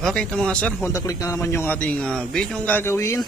Okay ito mga sir, Honda Click na naman yung ating ah, video ang gagawin.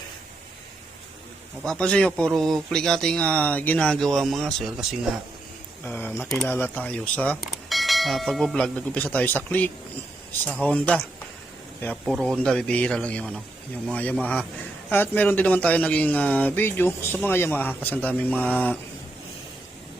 Mapapansin nyo, puro click ating ah, ginagawa mga sir kasi nga ah, nakilala tayo sa uh, pagbablog. Nag-umpisa tayo sa click, sa Honda. Kaya puro Honda, bibihira lang yung, ano, yung mga Yamaha. At meron din naman tayo naging ah, video sa mga Yamaha kasi ang daming mga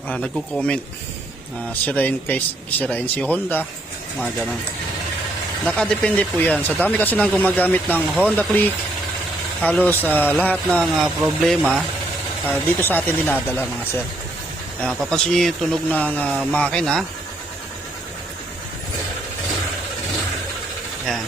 uh, nagko-comment na sirain kay sirain si Honda, mga ganun. Nakadepende po yan. Sa dami kasi nang gumagamit ng Honda Click, halos ah, lahat ng ah, problema ah, dito sa atin dinadala mga sir. Ayan, papansin nyo yung tunog ng ah, makina. Ayan.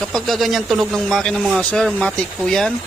Kapag ka ganyan tunog ng makina mga sir, matik po yan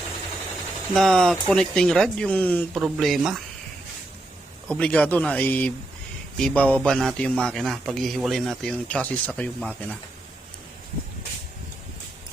na connecting rod yung problema. Obligado na i ibababa natin yung makina pag ihiwalay natin yung chassis sa yung makina.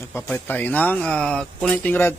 Nagpapalit tayo ng ah, connecting rod.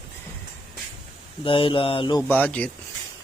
Dahil ah, low budget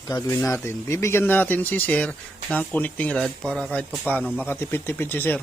gagawin natin. Bibigyan natin si sir ng connecting rod para kahit paano makatipid-tipid si sir.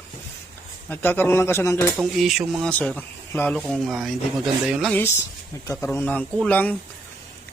Nagkakaroon lang kasi ng ganitong issue mga sir. Lalo kung ah, hindi maganda yung langis nagkakaroon ng kulang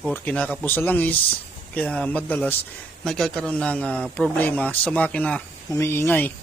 or kinakapos sa langis. Kaya madalas nagkakaroon ng ah, problema sa makina umiingay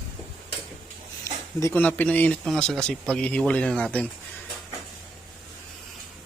hindi ko na pinainit mga sir kasi paghihiwalay na natin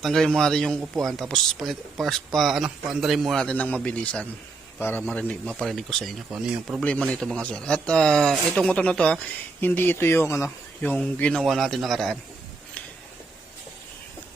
tanggalin mo natin yung upuan tapos pa, pa, pa ano, paandarin mo natin ng mabilisan para marinig, maparinig ko sa inyo kung ano yung problema nito mga sir. At ah, itong motor na to ah, hindi ito yung ano, yung ginawa natin nakaraan.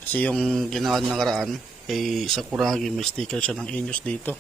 Kasi yung ginawa nakaraan kay Sakuragi may sticker siya ng Ineos dito.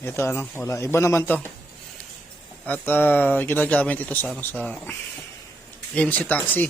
Ito ano, wala. Iba naman to. At ah, ginagamit ito sa ano sa MC Taxi.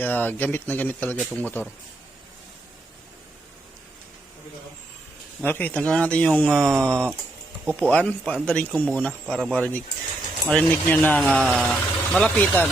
Kaya gamit na gamit talaga itong motor. Okay, tanggalan natin yung ah, upuan. Paandarin ko muna para marinig marinig nyo ng ah, malapitan.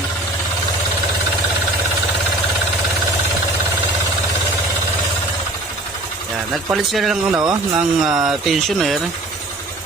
Yan, nagpalit sila ng ano, ng ah, tensioner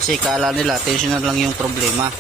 kasi kala nila tensioner lang yung problema.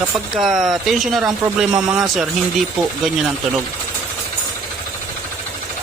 Kapag ka tensioner ang problema mga sir, hindi po ganyan ang tunog.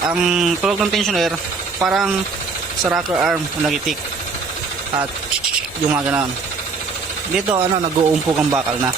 Ang tunog ng tensioner parang sa rocker arm na nagitik at gumagano'n. Dito ano nag-uumpog ang bakal na.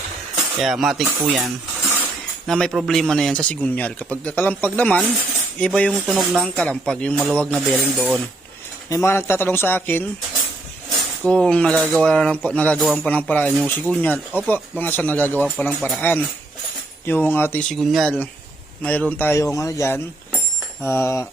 Kaya matik po yan na may problema na yan sa sigunyal. Kapag kalampag naman, iba yung tunog ng kalampag, yung maluwag na bearing doon. May mga nagtatanong sa akin kung nagagawa ng nagagawan pa ng paraan yung sigunyal. Opo, mga sa nagagawa pa ng paraan yung ating sigunyal. Mayroon tayong ano diyan, ah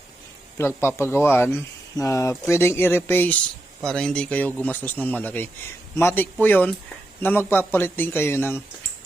pinagpapagawaan na pwedeng i-replace para hindi kayo gumastos ng malaki. Matik po yon na magpapalit din kayo ng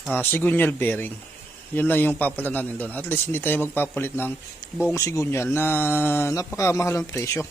ah, sigunyal bearing. Yun lang yung papalit natin doon. At least hindi tayo magpapalit ng buong sigunyal na napakamahal ang presyo.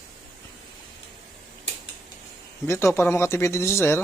Dito, para makatipid din si sir,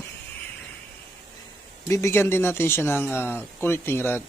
bibigyan din natin siya ng ah, connecting rod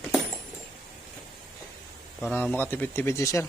para makatipid-tipid si sir.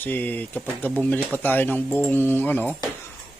Kasi kapag ka bumili pa tayo ng buong ano,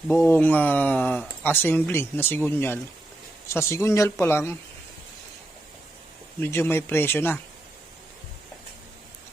buong ah, assembly na sigunyal, sa sigunyal pa lang medyo may presyo na.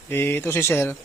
Eh, ito si sir,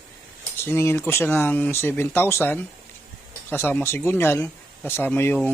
siningil ko siya ng 7,000 kasama sigunyal, kasama yung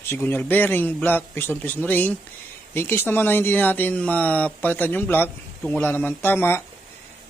sigunyal bearing, block, piston, piston ring. In case naman na hindi natin mapalitan yung block, kung wala naman tama,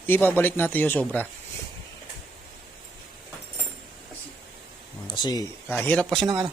ibabalik natin yung sobra. Kasi kahirap kasi ng ano,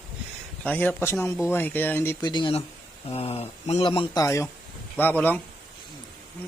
kahirap kasi ng buhay kaya hindi pwedeng ano, ah, manglamang tayo. Baka pa lang.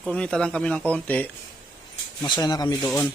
Kumita lang kami ng konti, masaya na kami doon.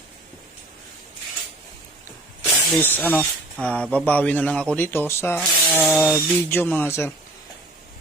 At ano, ah, babawi na lang ako dito sa ah, video mga sir.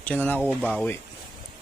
Diyan na lang ako babawi.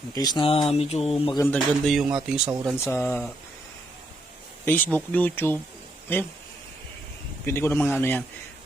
In case na medyo maganda-ganda yung ating sauran sa Facebook, YouTube, eh, pwede ko na mga ano yan,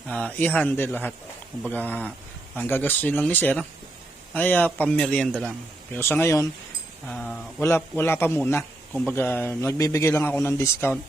ah, i-handle lahat. Kumbaga, ang gagastusin lang ni sir ay uh, pamerienda lang. Pero sa ngayon, ah, wala, wala pa muna. Kumbaga, nagbibigay lang ako ng discount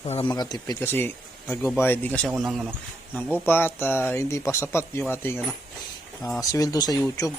para makatipid kasi nagbabayad din kasi ako ng ano ng upa at ah, hindi pa sapat yung ating ano ah, sweldo sa YouTube.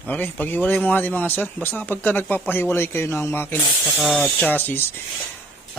Okay, paghiwalay mo natin mga sir. Basta kapag ka nagpapahiwalay kayo ng makina at saka chassis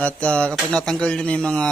at ah, kapag natanggal nyo na yung mga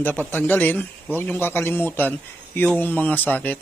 dapat tanggalin, huwag nyo kakalimutan yung mga sakit.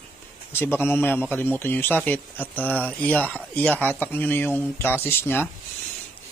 Kasi baka mamaya makalimutan nyo yung sakit at ah, iya, iyahatak nyo na yung chassis nya.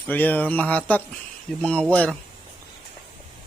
Kaya mahatak yung mga wire.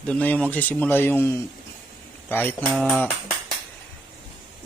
Doon na yung magsisimula yung kahit na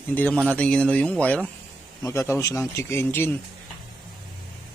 hindi naman natin ginalaw yung wire magkakaroon siya ng check engine.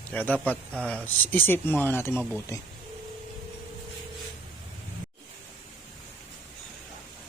Kaya dapat ah, isip muna natin mabuti.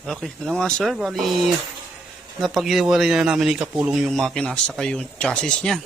Okay na mga sir. Bali napaghiwalay na namin ni Kapulong yung makina saka yung chassis niya.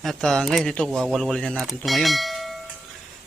At ah, ngayon ito wawalwalin na natin ito ngayon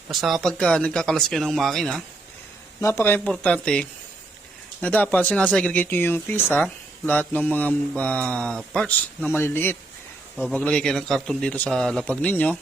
basta kapag ka nagkakalas kayo ng makina napaka importante na dapat sinasegregate nyo yung pisa lahat ng mga ah, parts na maliliit. O maglagay kayo ng karton dito sa lapag ninyo.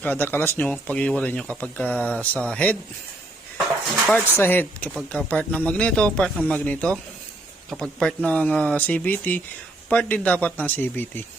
Kada kalas nyo pag-iwalay nyo kapag ah, sa head. Part sa head kapag ka part ng magneto part ng magneto. Kapag part ng ah, CVT part din dapat ng CVT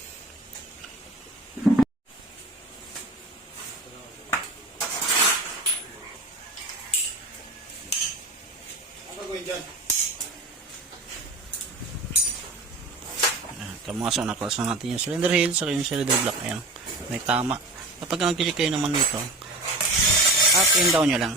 Kamukaso, naklas na natin yung cylinder head saka yung cylinder block. Ayan, may tama. Kapag nag-check kayo naman nito, up and down nyo lang.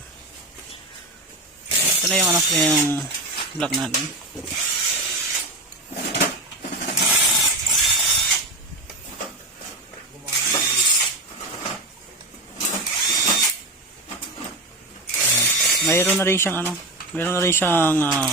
Ito na yung ano, yung block natin. Mayroon na rin siyang ano, mayroon na rin siyang ah,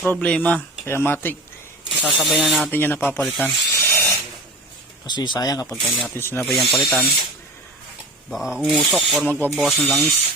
problema. Kaya matik, isasabay na natin yan napapalitan. Kasi sayang kapag natin sinabay yan palitan, baka umusok or magbabawas ng langis.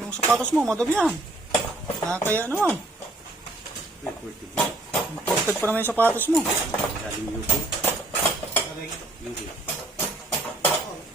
Yung sapatos mo, madam yan. Nakakaya naman. Imported pa naman yung sapatos mo. Galing yuko. Yuko.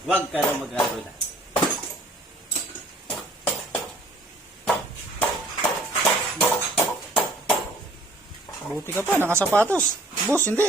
Huwag ka na mag-aro na. Buti ka pa, nakasapatos. Boss, hindi.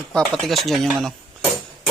Nagpapatigas dyan yung ano.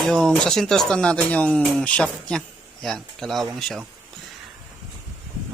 Yung sa center stand natin yung shaft niya. Yan, kalawang siya. oh.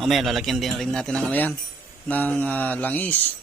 Mamaya lalagyan din rin natin ng ano yan. Ng ah, langis.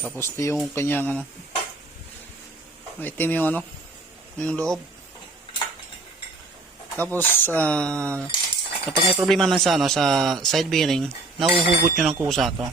Tapos ito yung kanyang ano. Itim yung ano. Yung loob. Tapos, ah, kapag may problema naman sa, ano, sa side bearing, nahuhugot nyo ng kusa to.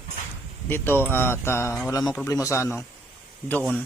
Dito, at ah, wala mang problema sa ano, doon.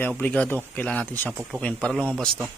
Kaya obligado, kailangan natin siyang pukpukin para lumabas to.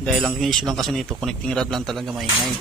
Dahil yung issue lang kasi nito, connecting rod lang talaga maingay.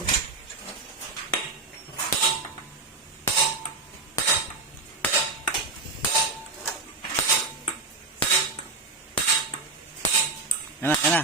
Yan na, yan na.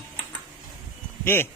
Okay.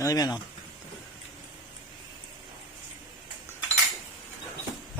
Tanggalin mo yan, oh.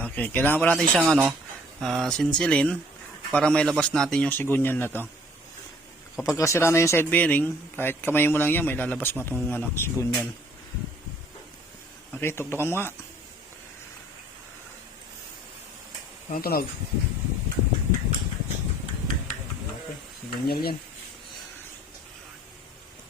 Okay, kailangan pa natin siyang ano, ah, sinsilin para may labas natin yung sigunyal na to. Kapag kasira na yung side bearing, kahit kamay mo lang yan, may lalabas mo itong ano, sigunyal. Okay, tuktukan mo nga. Ano tunog? Okay, sigunyal yan.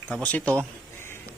Tapos ito,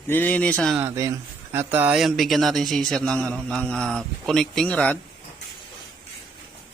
lilinisan na natin. At uh, ayan, bigyan natin si sir ng, ano, ng ah, connecting rod.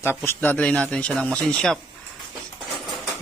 Tapos dadalhin natin siya ng machine shop.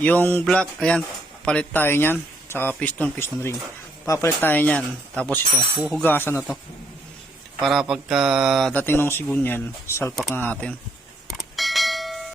Yung black, ayan, palit tayo niyan. Saka piston, piston ring. Papalit tayo niyan. Tapos ito, huhugasan na to. Para pagka dating ng sigunyal, salpak na natin.